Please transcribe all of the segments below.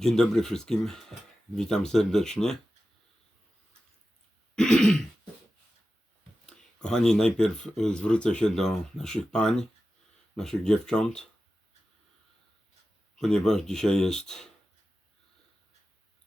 Dzień dobry wszystkim. Witam serdecznie. Kochani, najpierw y, zwrócę się do naszych pań, naszych dziewcząt, ponieważ dzisiaj jest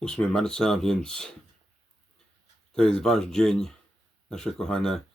8 marca, więc to jest wasz dzień, nasze kochane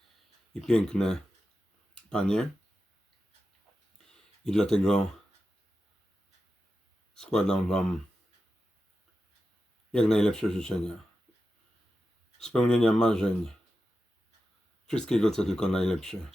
i piękne panie. I dlatego składam wam jak najlepsze życzenia. Spełnienia marzeń. Wszystkiego, co tylko najlepsze.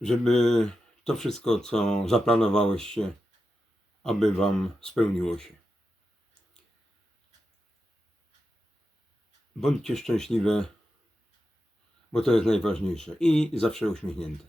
Żeby to wszystko, co zaplanowałeście, aby Wam spełniło się. Bądźcie szczęśliwe, bo to jest najważniejsze. I zawsze uśmiechnięte.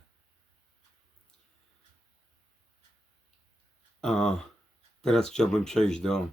A teraz chciałbym przejść do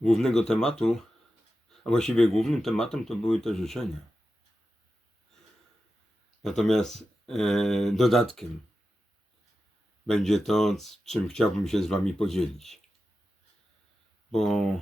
głównego tematu, a właściwie głównym tematem to były te życzenia. Natomiast e, dodatkiem będzie to, z czym chciałbym się z Wami podzielić. Bo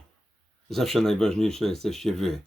zawsze najważniejsze jesteście Wy.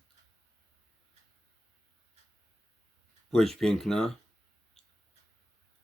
Płeć piękna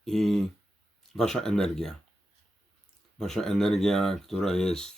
i Wasza energia. Wasza energia, która jest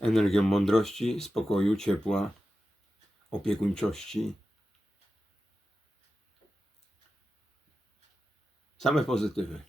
energią mądrości, spokoju, ciepła, opiekuńczości. Same pozytywy.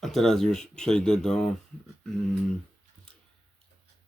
A teraz już przejdę do mm,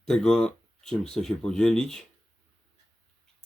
tego, czym chcę się podzielić.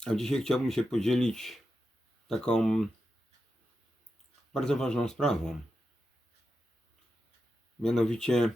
A dzisiaj chciałbym się podzielić taką bardzo ważną sprawą. Mianowicie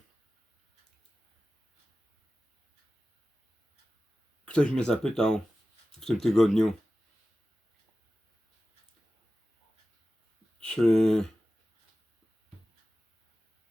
ktoś mnie zapytał w tym tygodniu, czy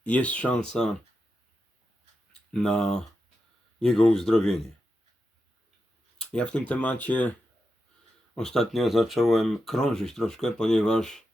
jest szansa na jego uzdrowienie. Ja w tym temacie ostatnio zacząłem krążyć troszkę, ponieważ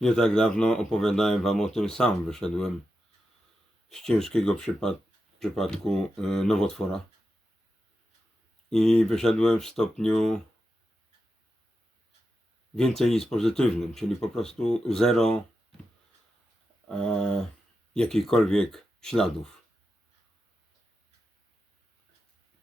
nie tak dawno opowiadałem Wam o tym sam. Wyszedłem z ciężkiego przypad przypadku y, nowotwora. I wyszedłem w stopniu więcej niż pozytywnym, czyli po prostu zero e, jakichkolwiek śladów.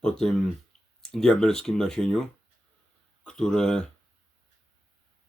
Po tym diabelskim nasieniu, które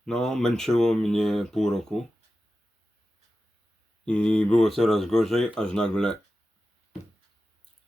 no, męczyło mnie pół roku i było coraz gorzej, aż nagle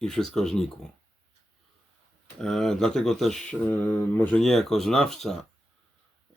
i wszystko znikło. E, dlatego też, e, może nie jako znawca,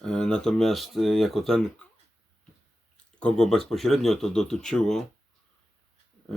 e, natomiast e, jako ten, kogo bezpośrednio to dotyczyło, e,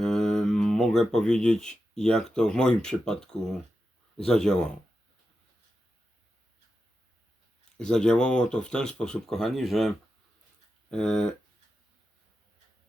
mogę powiedzieć, jak to w moim przypadku zadziałało. Zadziałało to w ten sposób, kochani, że e,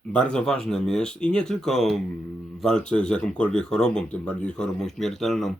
bardzo ważnym jest i nie tylko w walce z jakąkolwiek chorobą, tym bardziej chorobą śmiertelną,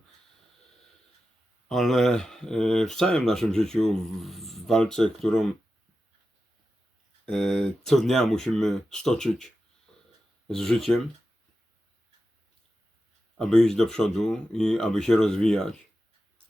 ale e, w całym naszym życiu, w walce, którą e, co dnia musimy stoczyć z życiem, aby iść do przodu i aby się rozwijać,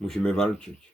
musimy walczyć.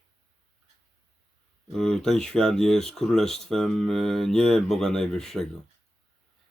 Y, ten świat jest królestwem y, nie Boga Najwyższego.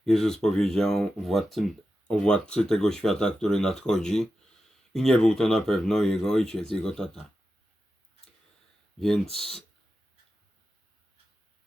Jezus powiedział władcym, o władcy tego świata, który nadchodzi, i nie był to na pewno jego ojciec, jego tata. Więc,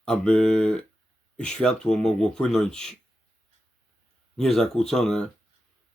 aby światło mogło płynąć niezakłócone,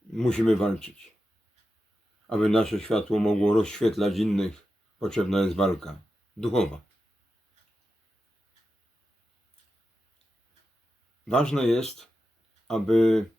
musimy walczyć. Aby nasze światło mogło rozświetlać innych, potrzebna jest walka duchowa. Ważne jest, aby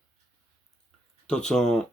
to, co,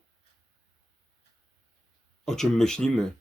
o czym myślimy,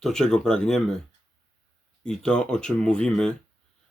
to, czego pragniemy i to, o czym mówimy,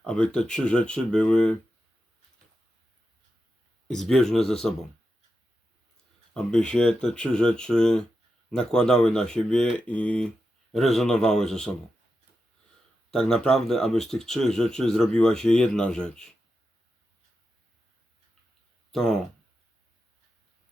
aby te trzy rzeczy były zbieżne ze sobą. Aby się te trzy rzeczy nakładały na siebie i rezonowały ze sobą. Tak naprawdę, aby z tych trzech rzeczy zrobiła się jedna rzecz to,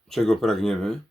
czego pragniemy,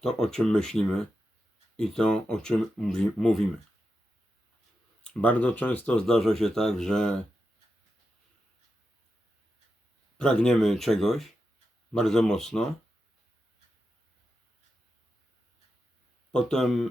to, o czym myślimy i to, o czym mówi, mówimy. Bardzo często zdarza się tak, że pragniemy czegoś bardzo mocno, potem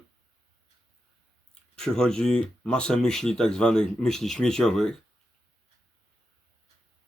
przychodzi masę myśli, tak zwanych myśli śmieciowych,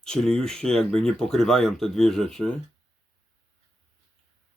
czyli już się jakby nie pokrywają te dwie rzeczy,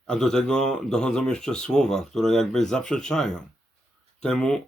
a do tego dochodzą jeszcze słowa, które jakby zaprzeczają temu,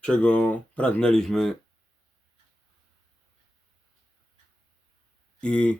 czego pragnęliśmy i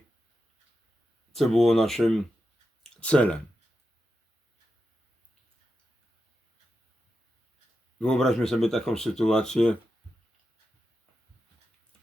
co było naszym celem. Wyobraźmy sobie taką sytuację,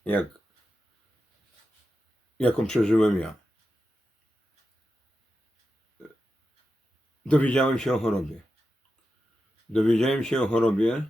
jak, jaką przeżyłem ja. Dowiedziałem się o chorobie. Dowiedziałem się o chorobie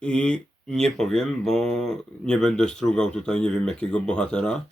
i nie powiem, bo nie będę strugał tutaj nie wiem jakiego bohatera.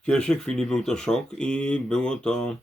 W pierwszej chwili był to szok i było to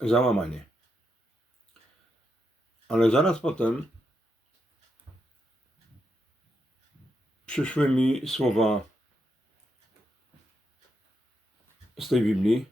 załamanie. Ale zaraz potem przyszły mi słowa z tej Biblii.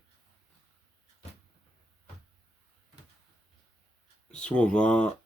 Słowa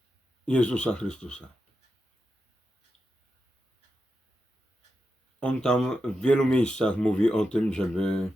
Jezusa Chrystusa. On tam w wielu miejscach mówi o tym, żeby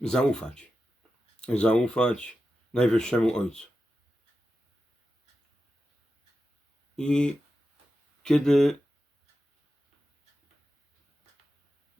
zaufać. Zaufać Najwyższemu Ojcu. I kiedy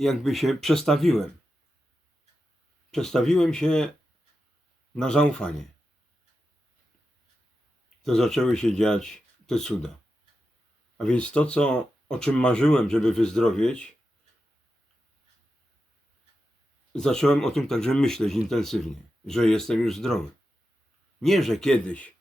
jakby się przestawiłem, przestawiłem się na zaufanie, to zaczęły się dziać te cuda. A więc to, co, o czym marzyłem, żeby wyzdrowieć, zacząłem o tym także myśleć intensywnie, że jestem już zdrowy. Nie, że kiedyś,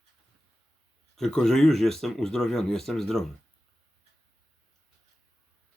tylko że już jestem uzdrowiony, jestem zdrowy.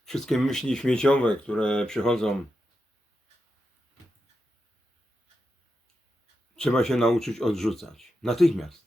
Wszystkie myśli śmieciowe, które przychodzą, trzeba się nauczyć odrzucać. Natychmiast.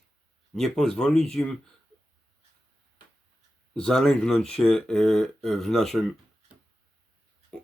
Nie pozwolić im zalęgnąć się e, w naszym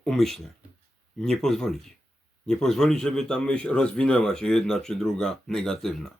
umyśle. Nie pozwolić. Nie pozwolić, żeby ta myśl rozwinęła się jedna czy druga negatywna.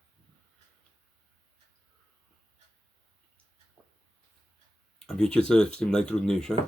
A wiecie, co jest w tym najtrudniejsze?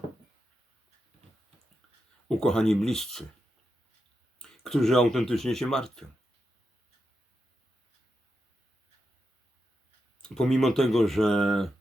Ukochani bliscy, którzy autentycznie się martwią. Pomimo tego, że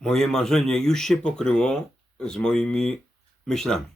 moje marzenie już się pokryło z moimi myślami,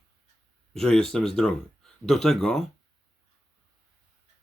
że jestem zdrowy. Do tego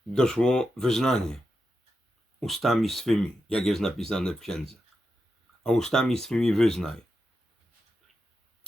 doszło wyznanie ustami swymi, jak jest napisane w księdze a ustami swymi wyznaj.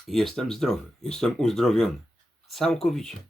Jestem zdrowy, jestem uzdrowiony. Całkowicie.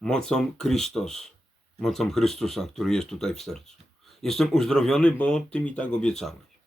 Mocą Chrystus, mocą Chrystusa, który jest tutaj w sercu. Jestem uzdrowiony, bo Ty mi tak obiecałeś.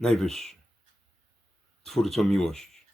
Najwyższy. Twórcą miłości.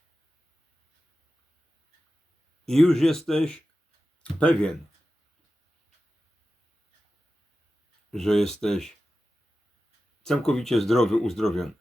I już jesteś pewien, że jesteś całkowicie zdrowy, uzdrowiony.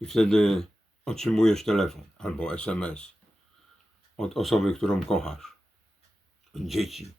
I wtedy otrzymujesz telefon albo SMS od osoby, którą kochasz, od dzieci,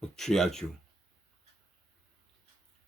od przyjaciół.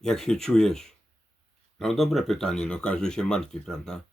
Jak się czujesz? No dobre pytanie, no każdy się martwi, prawda?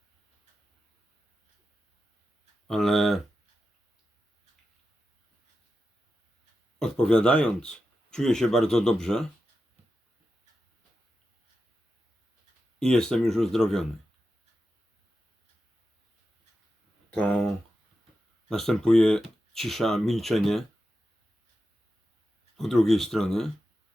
Ale odpowiadając, czuję się bardzo dobrze i jestem już uzdrowiony. To następuje cisza, milczenie po drugiej stronie,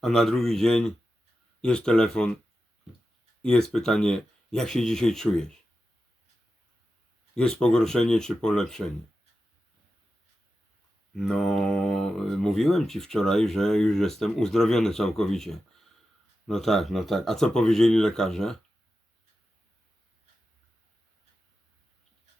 a na drugi dzień jest telefon i jest pytanie, jak się dzisiaj czujesz? Jest pogorszenie czy polepszenie? No, mówiłem ci wczoraj, że już jestem uzdrowiony całkowicie. No tak, no tak. A co powiedzieli lekarze?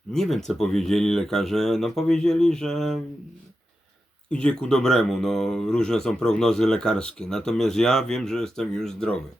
Nie wiem, co powiedzieli lekarze. No powiedzieli, że idzie ku dobremu. No, różne są prognozy lekarskie. Natomiast ja wiem, że jestem już zdrowy.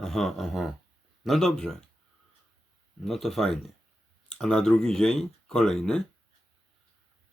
Aha, aha. No dobrze. No to fajnie. A na drugi dzień kolejny?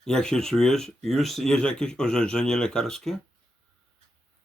Jak się czujesz? Już jest jakieś orzeczenie lekarskie?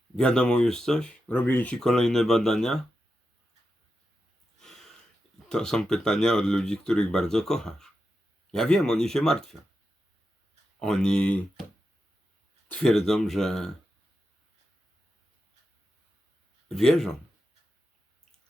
Wiadomo już coś? Robili ci kolejne badania? To są pytania od ludzi, których bardzo kochasz. Ja wiem, oni się martwią. Oni twierdzą, że wierzą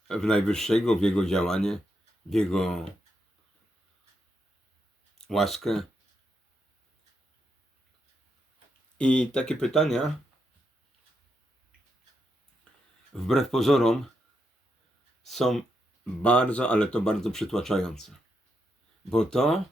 w Najwyższego, w Jego działanie, w Jego łaskę. I takie pytania, wbrew pozorom, są bardzo, ale to bardzo przytłaczające. Bo to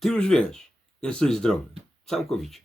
ty już wiesz, jesteś zdrowy, całkowicie.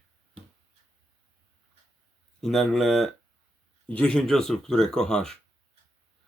I nagle 10 osób, które kochasz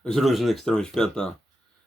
z różnych stron świata,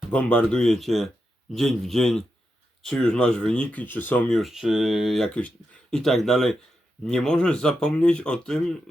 bombarduje cię dzień w dzień, czy już masz wyniki, czy są już, czy jakieś i tak dalej. Nie możesz zapomnieć o tym,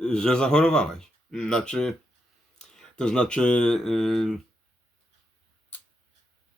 że zachorowałeś. Znaczy, to znaczy, yy,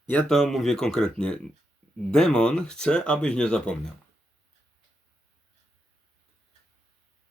ja to mówię konkretnie. Demon chce, abyś nie zapomniał.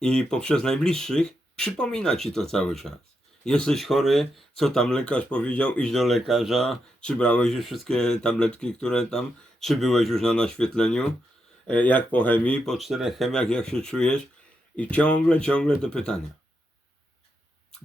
I poprzez najbliższych przypomina ci to cały czas. Jesteś chory, co tam lekarz powiedział, idź do lekarza, czy brałeś już wszystkie tabletki, które tam, czy byłeś już na naświetleniu, E, jak po chemii, po czterech chemiach, jak się czujesz i ciągle, ciągle te pytania.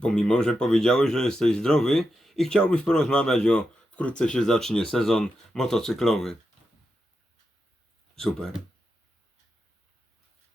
Pomimo, że powiedziałeś, że jesteś zdrowy i chciałbyś porozmawiać o, wkrótce się zacznie sezon motocyklowy. Super.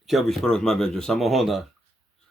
Chciałbyś porozmawiać o samochodach.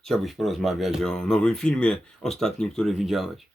Chciałbyś porozmawiać o nowym filmie ostatnim, który widziałeś.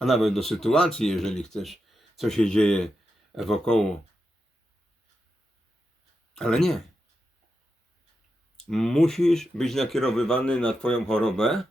A nawet do sytuacji, jeżeli chcesz, co się dzieje wokoło. Ale nie. Musisz być nakierowywany na Twoją chorobę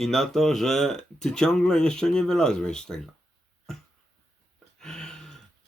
i na to, że Ty ciągle jeszcze nie wylazłeś z tego.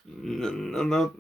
No, no, no.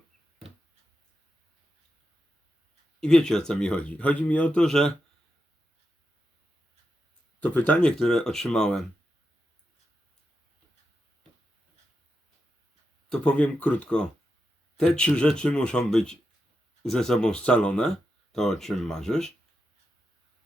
I wiecie o co mi chodzi. Chodzi mi o to, że to pytanie, które otrzymałem, to powiem krótko. Te trzy rzeczy muszą być ze sobą scalone, to o czym marzysz,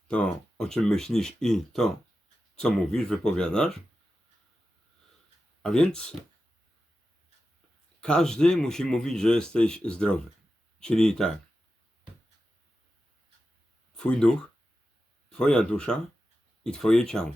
to o czym myślisz i to, co mówisz, wypowiadasz. A więc każdy musi mówić, że jesteś zdrowy. Czyli tak. Twój duch, Twoja dusza i Twoje ciało.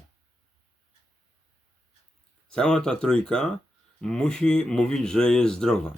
Cała ta trójka musi mówić, że jest zdrowa.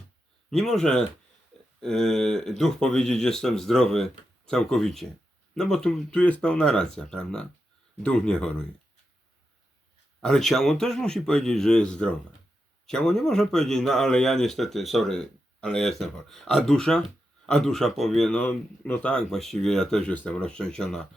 Nie może yy, duch powiedzieć, jestem zdrowy całkowicie. No bo tu, tu jest pełna racja, prawda? Duch nie choruje. Ale ciało też musi powiedzieć, że jest zdrowe. Ciało nie może powiedzieć, no ale ja niestety, sorry, ale ja jestem chory. A dusza? A dusza powie, no, no tak, właściwie ja też jestem rozczęsiona.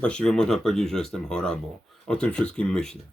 Właściwie można powiedzieć, że jestem chora, bo o tym wszystkim myślę.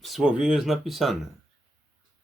W słowie jest napisane,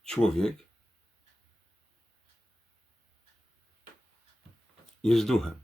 człowiek jest duchem.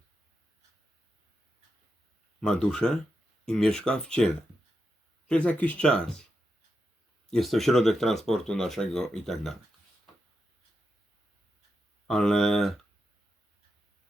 Ma duszę i mieszka w ciele. Przez jakiś czas. Jest to środek transportu naszego i tak dalej. Ale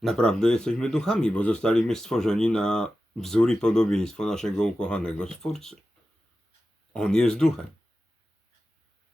naprawdę jesteśmy duchami, bo zostaliśmy stworzeni na wzór i podobieństwo naszego ukochanego Stwórcy. On jest duchem.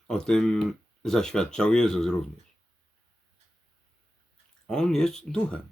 O tym zaświadczał Jezus również. On jest duchem.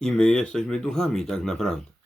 I my jesteśmy duchami tak naprawdę.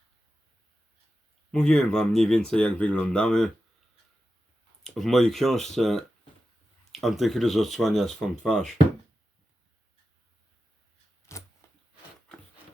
Mówiłem wam mniej więcej jak wyglądamy. W mojej książce Antychryst odsłania swą twarz.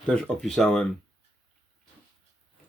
Też opisałem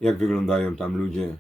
jak wyglądają tam ludzie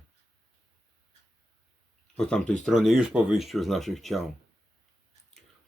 po tamtej stronie, już po wyjściu z naszych ciał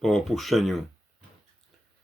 po opuszczeniu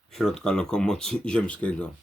środka lokomocji ziemskiego.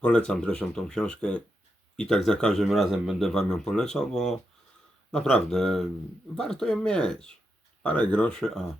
Polecam zresztą tą książkę i tak za każdym razem będę Wam ją polecał, bo Naprawdę, warto ją mieć. Parę groszy, a,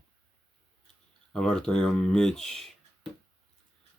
a warto ją mieć.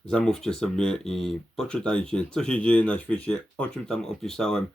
Zamówcie sobie i poczytajcie, co się dzieje na świecie, o czym tam opisałem,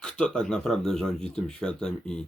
kto tak naprawdę rządzi tym światem i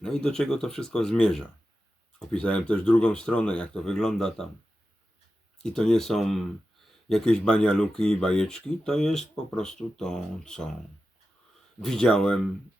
no i do czego to wszystko zmierza. Opisałem też drugą stronę, jak to wygląda tam. I to nie są jakieś banialuki i bajeczki, to jest po prostu to, co widziałem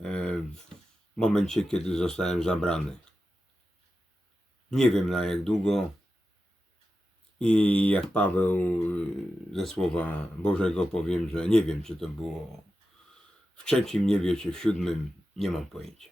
e, w momencie, kiedy zostałem zabrany. Nie wiem na jak długo i jak Paweł y, ze słowa Bożego powiem, że nie wiem, czy to było w trzecim niebie, czy w siódmym, nie mam pojęcia.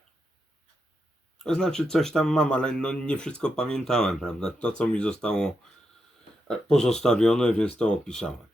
To znaczy, coś tam mam, ale no nie wszystko pamiętałem, prawda? To, co mi zostało e, pozostawione, więc to opisałem.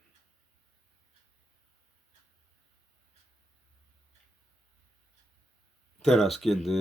Teraz, kiedy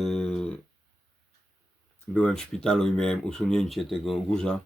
byłem w szpitalu i miałem usunięcie tego guza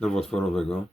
nowotworowego,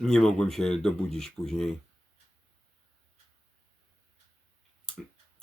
nie mogłem się dobudzić później.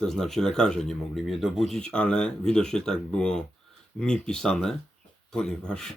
To znaczy lekarze nie mogli mnie dobudzić, ale widocznie tak było mi pisane, ponieważ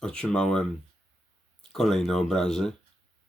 otrzymałem kolejne obrazy,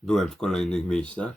byłem w kolejnych miejscach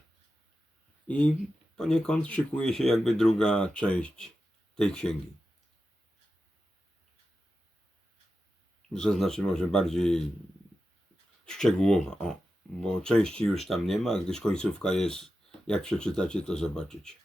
i poniekąd szykuje się jakby druga część tej księgi. To znaczy może bardziej szczegółowa, o, bo części już tam nie ma, gdyż końcówka jest, jak przeczytacie, to zobaczycie.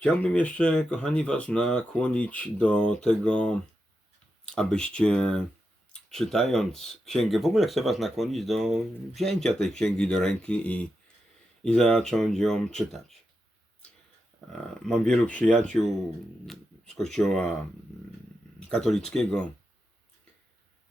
Chciałbym jeszcze, kochani, Was nakłonić do tego, abyście czytając księgę, w ogóle chcę Was nakłonić do wzięcia tej księgi do ręki i, i zacząć ją czytać. E, Mam wielu przyjaciół z kościoła mm, katolickiego,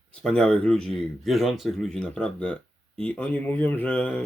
wspaniałych ludzi, wierzących ludzi naprawdę. I oni mówią, że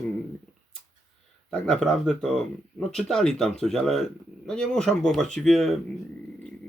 tak naprawdę to no, czytali tam coś, ale no nie muszą, bo właściwie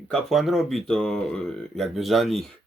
kapłan robi to y, jakby za nich,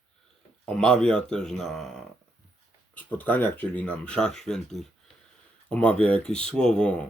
omawia też na spotkaniach, czyli na mszach świętych, omawia jakieś słowo,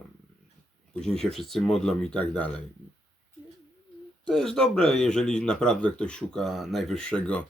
później się wszyscy modlą i tak dalej. To jest dobre, jeżeli naprawdę ktoś szuka najwyższego,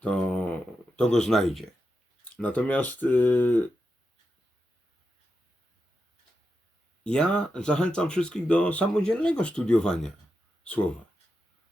to, to go znajdzie. Natomiast y, ja zachęcam wszystkich do samodzielnego studiowania słowa.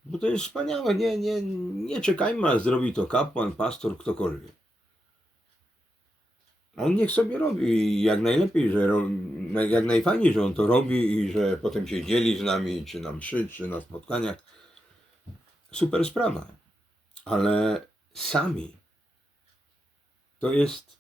Bo to jest wspaniałe. Nie, nie, nie czekajmy, a zrobi to kapłan, pastor, ktokolwiek. On niech sobie robi jak najlepiej, że ro- jak najfajniej, że on to robi i że potem się dzieli z nami, czy na mszy, czy na spotkaniach. Super sprawa. Ale sami to jest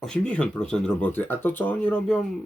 80% roboty, a to co oni robią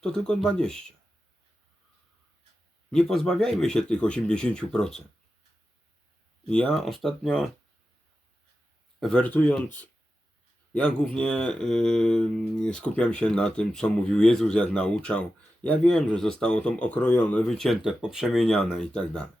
to tylko 20%. Nie pozbawiajmy się tych 80%. Ja ostatnio wertując, ja głównie yy, skupiam się na tym, co mówił Jezus, jak nauczał. Ja wiem, że zostało to okrojone, wycięte, poprzemieniane i tak dalej.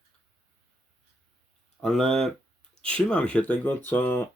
Ale trzymam się tego, co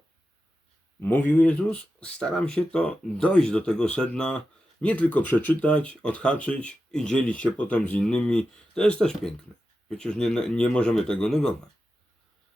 mówił Jezus, staram się to dojść do tego sedna, nie tylko przeczytać, odhaczyć i dzielić się potem z innymi. To jest też piękne. Przecież nie, nie możemy tego negować.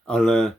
Ale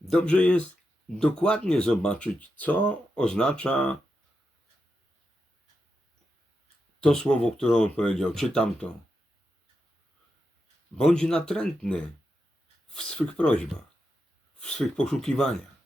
dobrze jest dokładnie zobaczyć, co oznacza to słowo, które on powiedział, czy tamto. Bądź natrętny w swych prośbach, w swych poszukiwaniach.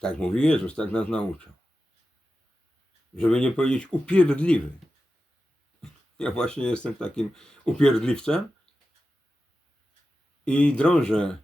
Tak mówi Jezus, tak nas nauczał. Żeby nie powiedzieć upierdliwy. Ja właśnie jestem takim upierdliwcem i drążę,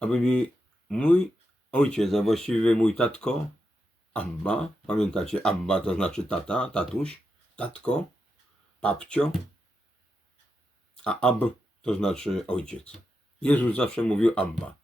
aby mi mój ojciec, a właściwie mój tatko, Abba, pamiętacie, Abba to znaczy tata, tatuś, tatko, papcio, a Ab to znaczy ojciec. Jezus zawsze mówił Abba.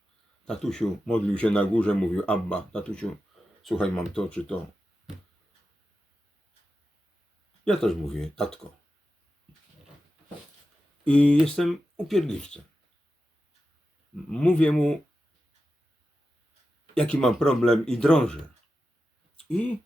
Tatusiu modlił się na górze, mówił Abba, tatusiu, słuchaj, mam to czy to. Ja też mówię tatko. I jestem upierdliwcem. Mówię mu, jaki mam problem i drążę. i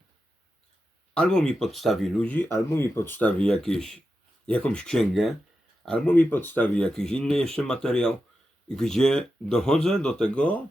albo mi podstawi ludzi, albo mi podstawi jakieś, jakąś księgę, albo mi podstawi jakiś inny jeszcze materiał, gdzie dochodzę do tego,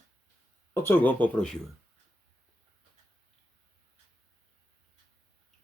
o co go poprosiłem.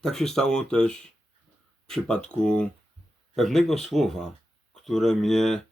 Tak się stało też w przypadku pewnego słowa, które mnie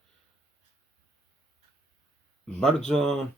bardzo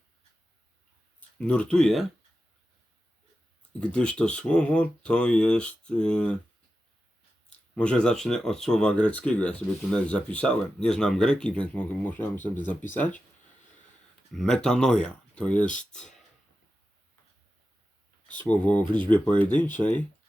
nurtuje, gdyż to słowo to jest. y, może zacznę od słowa greckiego. Ja sobie tu nawet zapisałem. Nie znam greki, więc musiałem sobie zapisać. Metanoja to jest słowo w liczbie pojedynczej,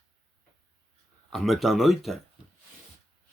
a metanoite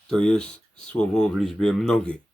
to jest słowo w liczbie mnogiej.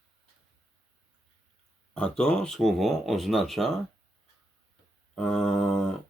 A to słowo oznacza e,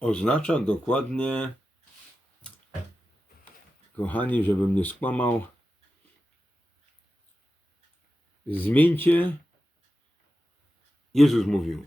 oznacza dokładnie kochani, żebym nie skłamał zmieńcie Jezus mówił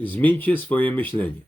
zmieńcie swoje myślenie.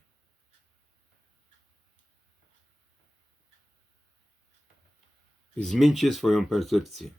Zmieńcie swoją percepcję.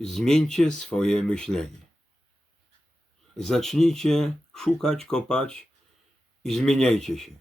Zmieńcie swoje myślenie. Zacznijcie szukać, kopać i zmieniajcie się.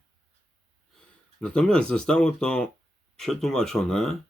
Natomiast zostało to przetłumaczone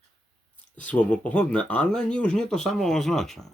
słowo pochodne, ale nie, już nie to samo oznacza.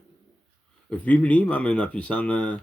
W Biblii mamy napisane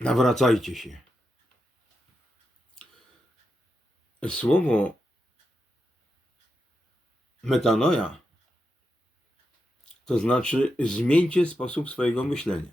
nawracajcie się. Słowo metanoja to znaczy zmieńcie sposób swojego myślenia.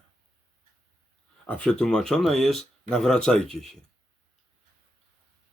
A przetłumaczone jest nawracajcie się.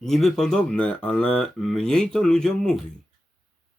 Niby podobne, ale mniej to ludziom mówi.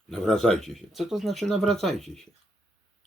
Nawracajcie się. Co to znaczy nawracajcie się?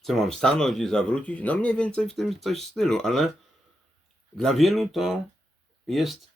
Co mam stanąć i zawrócić? No mniej więcej w tym coś w stylu, ale dla wielu to jest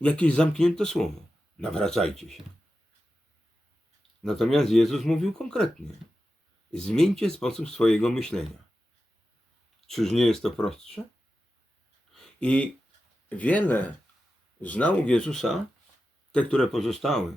jakieś zamknięte słowo. Nawracajcie się. Natomiast Jezus mówił konkretnie. Zmieńcie sposób swojego myślenia. Czyż nie jest to prostsze? I wiele z nauk Jezusa, te, które pozostały,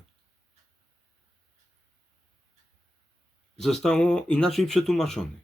zostało inaczej przetłumaczonych.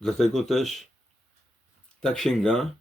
Dlatego też ta księga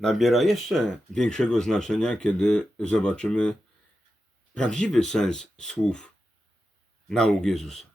nabiera jeszcze większego znaczenia, kiedy zobaczymy prawdziwy sens słów nauk Jezusa.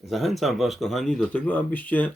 Zachęcam Was, kochani, do tego, abyście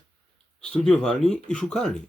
studiowali i szukali.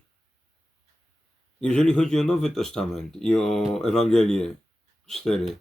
Jeżeli chodzi o Nowy Testament i o Ewangelię 4,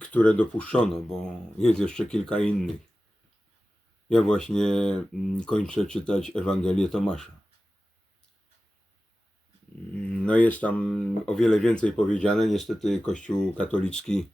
które dopuszczono, bo jest jeszcze kilka innych. Ja właśnie mm, kończę czytać Ewangelię Tomasza. No jest tam o wiele więcej powiedziane. Niestety Kościół katolicki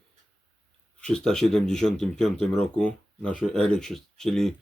w 375 roku naszej ery, czy- czyli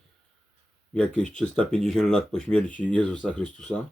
jakieś 350 lat po śmierci Jezusa Chrystusa,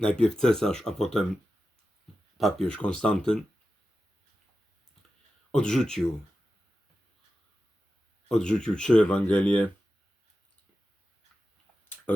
najpierw cesarz, a potem papież Konstantyn odrzucił odrzucił trzy Ewangelie,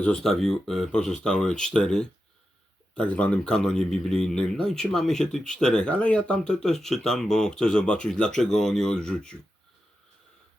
zostawił e, pozostałe cztery tak zwanym kanonie biblijnym. No i trzymamy się tych czterech, ale ja tamte też czytam, bo chcę zobaczyć, dlaczego on je odrzucił.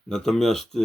Natomiast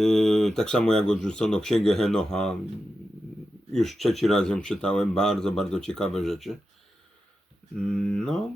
e, tak samo jak odrzucono Księgę Henocha, już trzeci raz ją czytałem, bardzo, bardzo ciekawe rzeczy. No,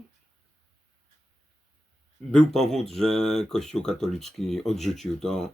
był powód, że Kościół katolicki odrzucił to.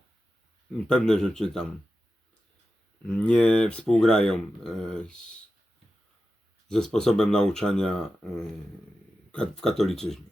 Pewne rzeczy tam nie współgrają e, z, ze sposobem nauczania e, w katolicyzmie.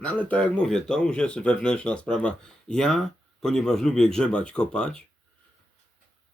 No ale tak jak mówię, to już jest wewnętrzna sprawa. Ja, ponieważ lubię grzebać, kopać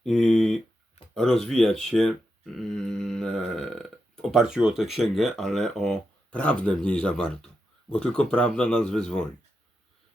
i rozwijać się mm, e, w oparciu o tę księgę, ale o prawdę w niej zawartą, bo tylko prawda nas wyzwoli.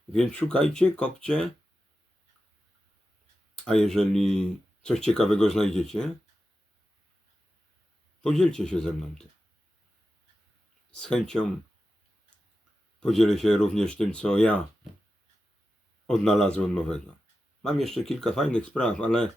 Więc szukajcie, kopcie, a jeżeli coś ciekawego znajdziecie, podzielcie się ze mną tym. Z chęcią podzielę się również tym, co ja odnalazłem nowego. Mam jeszcze kilka fajnych spraw, ale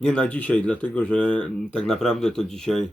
nie na dzisiaj, dlatego że mm, tak naprawdę to dzisiaj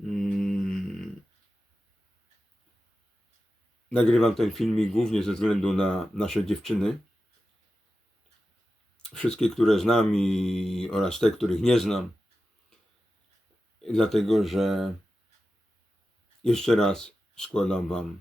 mm, nagrywam ten filmik głównie ze względu na nasze dziewczyny. Wszystkie, które znam i oraz te, których nie znam. Dlatego, że jeszcze raz składam Wam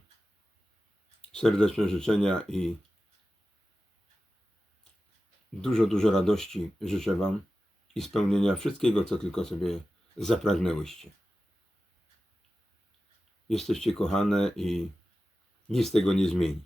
serdeczne życzenia i dużo, dużo radości życzę Wam i spełnienia wszystkiego, co tylko sobie zapragnęłyście. Jesteście kochane i nic tego nie zmieni.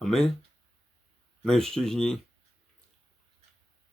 A my, mężczyźni,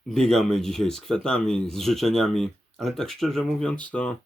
biegamy dzisiaj z kwiatami, z życzeniami, ale tak szczerze mówiąc, to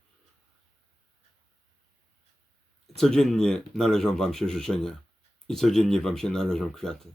codziennie należą Wam się życzenia i codziennie Wam się należą kwiaty,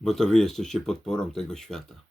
bo to Wy jesteście podporą tego świata.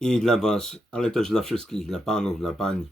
I dla Was, ale też dla wszystkich, dla Panów, dla Pań.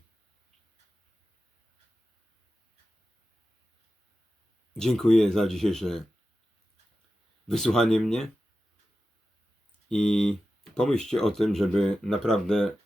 Dziękuję za dzisiejsze wysłuchanie mnie i pomyślcie o tym, żeby naprawdę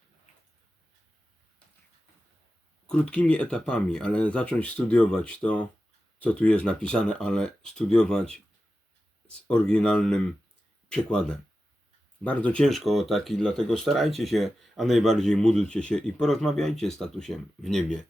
krótkimi etapami, ale zacząć studiować to, co tu jest napisane, ale studiować z oryginalnym przekładem. Bardzo ciężko o taki, dlatego starajcie się, a najbardziej módlcie się i porozmawiajcie z statusem w niebie.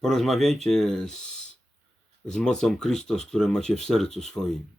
Porozmawiajcie z, z mocą Chrystus, które macie w sercu swoim.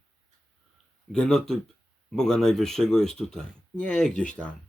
Genotyp Boga Najwyższego jest tutaj, nie gdzieś tam.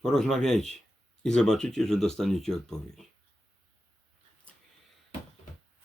Porozmawiajcie i zobaczycie, że dostaniecie odpowiedź.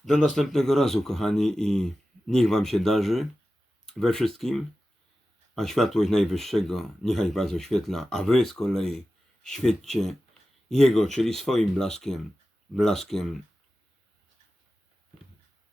Do następnego razu, kochani, i niech Wam się darzy we wszystkim, a światłość Najwyższego niechaj Was oświetla, a Wy z kolei świećcie Jego, czyli swoim blaskiem, blaskiem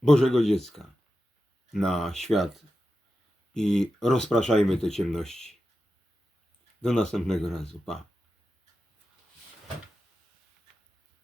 Bożego dziecka na świat i rozpraszajmy te ciemności. Do następnego razu. Pa.